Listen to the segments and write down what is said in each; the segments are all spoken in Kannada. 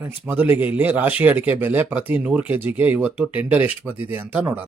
ಫ್ರೆಂಡ್ಸ್ ಮೊದಲಿಗೆ ಇಲ್ಲಿ ರಾಶಿ ಅಡಿಕೆ ಬೆಲೆ ಪ್ರತಿ ನೂರು ಕೆ ಜಿಗೆ ಇವತ್ತು ಟೆಂಡರ್ ಎಷ್ಟು ಬಂದಿದೆ ಅಂತ ನೋಡೋಣ.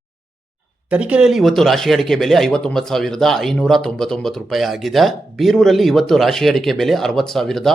ತರೀಕೆರೆಯಲ್ಲಿ ಇವತ್ತು ರಾಶಿ ಅಡಿಕೆ ಬೆಲೆ ಐವತ್ತೊಂಬತ್ತು ಸಾವಿರದ ಐನೂರ ತೊಂಬತ್ತೊಂಬತ್ತು ರೂಪಾಯಿ ಆಗಿದೆ. ಬೀರೂರಲ್ಲಿ ಇವತ್ತು ರಾಶಿ ಅಡಿಕೆ ಬೆಲೆ ಅರವತ್ತು ಸಾವಿರದ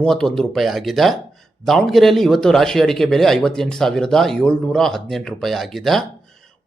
ಮೂವತ್ತೊಂದು ರೂಪಾಯಿ ಆಗಿದೆ. ದಾವಣಗೆರೆಯಲ್ಲಿ ಇವತ್ತು ರಾಶಿ ಅಡಿಕೆ ಬೆಲೆ ಐವತ್ತೆಂಟು ಸಾವಿರದ ಏಳ್ನೂರ ಹದಿನೆಂಟು ರೂಪಾಯಿ ಆಗಿದೆ.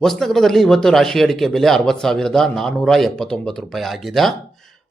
ಹೊಸನಗರದಲ್ಲಿ ಇವತ್ತು ರಾಶಿ ಅಡಿಕೆ ಬೆಲೆ ಅರವತ್ತು ಸಾವಿರದ ನಾನ್ನೂರ ಎಪ್ಪತ್ತೊಂಬತ್ತು ರೂಪಾಯಿ ಆಗಿದೆ.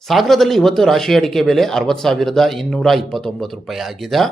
ಸಾಗರದಲ್ಲಿ ಇವತ್ತು ರಾಶಿ ಅಡಿಕೆ ಬೆಲೆ ಅರವತ್ತು ಸಾವಿರದ ಇನ್ನೂರ ಇಪ್ಪತ್ತೊಂಬತ್ತು ರೂಪಾಯಿ ಆಗಿದೆ.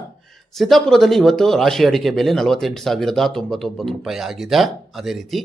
ಸಿದ್ದಾಪುರದಲ್ಲಿ ಇವತ್ತು ರಾಶಿ ಅಡಿಕೆ ಬೆಲೆ ನಲವತ್ತೆಂಟು ಸಾವಿರದ ತೊಂಬತ್ತೊಂಬತ್ತು ರೂಪಾಯಿ ಆಗಿದೆ. ಅದೇ ರೀತಿ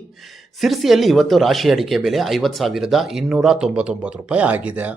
ಸಿರ್ಸಿಯಲ್ಲಿ ಇವತ್ತು ರಾಶಿ ಅಡಿಕೆ ಬೆಲೆ ಐವತ್ತು ಸಾವಿರದ ಇನ್ನೂರ ತೊಂಬತ್ತೊಂಬತ್ತು ರೂಪಾಯಿ ಆಗಿದೆ.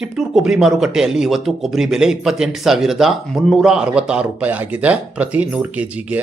ಟಿಪ್ಟೂರ್ ಕೊಬ್ಬರಿ ಮಾರುಕಟ್ಟೆಯಲ್ಲಿ ಇವತ್ತು ಕೊಬ್ಬರಿ ಬೆಲೆ ಇಪ್ಪತ್ತೆಂಟು ಸಾವಿರದ ಮುನ್ನೂರ ಅರವತ್ತಾರು ರೂಪಾಯಿ ಆಗಿದೆ ಪ್ರತಿ ನೂರು ಕೆ ಜಿಗೆ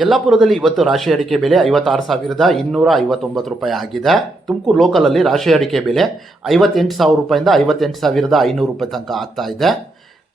ಯಲ್ಲಾಪುರದಲ್ಲಿ ಇವತ್ತು ರಾಶಿ ಅಡಿಕೆ ಬೆಲೆ ಐವತ್ತಾರು ಸಾವಿರದ ಇನ್ನೂರ ಐವತ್ತೊಂಬತ್ತು ರೂಪಾಯಿ ಆಗಿದೆ. ತುಮಕೂರು ಲೋಕಲಲ್ಲಿ ರಾಶಿ ಅಡಿಕೆ ಬೆಲೆ ಐವತ್ತೆಂಟು ಸಾವಿರ ರೂಪಾಯಿಂದ ಐವತ್ತೆಂಟು ಸಾವಿರದ ಐನೂರು ರೂಪಾಯಿ ತನಕ ಆಗ್ತಾ ಇದೆ.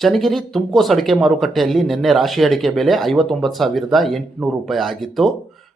ಚನ್ನಗಿರಿ ತುಮಕೋಸ್ ಅಡಿಕೆ ಮಾರುಕಟ್ಟೆಯಲ್ಲಿ ನಿನ್ನೆ ರಾಶಿ ಅಡಿಕೆ ಬೆಲೆ ಐವತ್ತೊಂಬತ್ತು ಸಾವಿರದ ಎಂಟುನೂರು ರೂಪಾಯಿ ಆಗಿತ್ತು.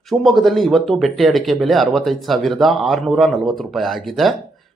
ಶಿವಮೊಗ್ಗದಲ್ಲಿ ಇವತ್ತು ಬೆಟ್ಟೆ ಅಡಿಕೆ ಬೆಲೆ ಅರವತ್ತೈದು ಸಾವಿರದ ಆರುನೂರ ನಲವತ್ತು ರೂಪಾಯಿ ಆಗಿದೆ.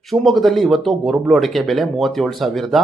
ಶಿವಮೊಗ್ಗದಲ್ಲಿ ಇವತ್ತು ಗೊರಬ್ಲು ಅಡಿಕೆ ಬೆಲೆ ಮೂವತ್ತೇಳು ಸಾವಿರದ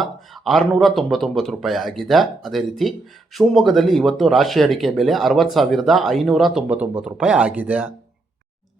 ಆರುನೂರ ತೊಂಬತ್ತೊಂಬತ್ತು ರೂಪಾಯಿ ಆಗಿದೆ. ಅದೇ ರೀತಿ ಶಿವಮೊಗ್ಗದಲ್ಲಿ ಇವತ್ತು ರಾಶಿ ಅಡಿಕೆ ಬೆಲೆ ಅರವತ್ತು ಸಾವಿರದ ಐನೂರ ತೊಂಬತ್ತೊಂಬತ್ತು ರೂಪಾಯಿ ಆಗಿದೆ.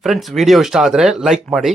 ಫ್ರೆಂಡ್ಸ್ ವಿಡಿಯೋ ಇಷ್ಟ ಆದರೆ ಲೈಕ್ ಮಾಡಿ.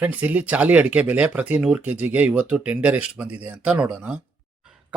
ಫ್ರೆಂಡ್ಸ್ ಇಲ್ಲಿ ಚಾಲಿ ಅಡಿಕೆ ಬೆಲೆ ಪ್ರತಿ ನೂರು ಕೆ ಜಿಗೆ ಇವತ್ತು ಟೆಂಡರ್ ಎಷ್ಟು ಬಂದಿದೆ ಅಂತ ನೋಡೋಣ.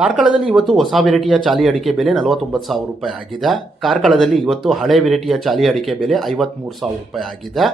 ಕಾರ್ಕಳದಲ್ಲಿ ಇವತ್ತು ಹೊಸ ವೆರೈಟಿಯ ಚಾಲಿ ಅಡಿಕೆ ಬೆಲೆ ನಲವತ್ತೊಂಬತ್ತು ಸಾವಿರ ರೂಪಾಯಿ ಆಗಿದೆ. ಕಾರ್ಕಳದಲ್ಲಿ ಇವತ್ತು ಹಳೆ ವೆರೈಟಿಯ ಚಾಲಿ ಅಡಿಕೆ ಬೆಲೆ ಐವತ್ತ್ಮೂರು ಸಾವಿರ ರೂಪಾಯಿ ಆಗಿದೆ.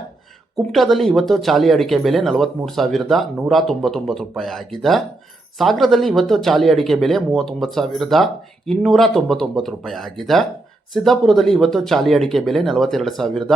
ಕುಮಟಾದಲ್ಲಿ ಇವತ್ತು ಚಾಲಿ ಅಡಿಕೆ ಬೆಲೆ ನಲವತ್ತ್ಮೂರು ಸಾವಿರದ ನೂರ ತೊಂಬತ್ತೊಂಬತ್ತು ರೂಪಾಯಿ ಆಗಿದೆ. ಸಾಗರದಲ್ಲಿ ಇವತ್ತು ಚಾಲಿ ಅಡಿಕೆ ಬೆಲೆ ಮೂವತ್ತೊಂಬತ್ತು ಸಾವಿರದ ಇನ್ನೂರ ತೊಂಬತ್ತೊಂಬತ್ತು ರೂಪಾಯಿ ಆಗಿದೆ. ಸಿದ್ದಾಪುರದಲ್ಲಿ ಇವತ್ತು ಚಾಲಿ ಅಡಿಕೆ ಬೆಲೆ ನಲವತ್ತೆರಡು ಸಾವಿರದ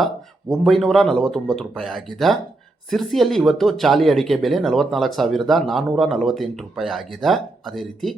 ಒಂಬೈನೂರ ನಲವತ್ತೊಂಬತ್ತು ರೂಪಾಯಿ ಆಗಿದೆ. ಸಿರ್ಸಿಯಲ್ಲಿ ಇವತ್ತು ಚಾಲಿ ಅಡಿಕೆ ಬೆಲೆ ನಲವತ್ನಾಲ್ಕು ಸಾವಿರದ ನಾನ್ನೂರ ನಲವತ್ತೆಂಟು ರೂಪಾಯಿ ಆಗಿದೆ. ಅದೇ ರೀತಿ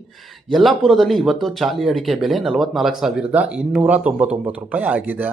ಯಲ್ಲಾಪುರದಲ್ಲಿ ಇವತ್ತು ಚಾಲಿ ಅಡಿಕೆ ಬೆಲೆ ನಲವತ್ನಾಲ್ಕು ಸಾವಿರದ ಇನ್ನೂರ ತೊಂಬತ್ತೊಂಬತ್ತು ರೂಪಾಯಿ ಆಗಿದೆ.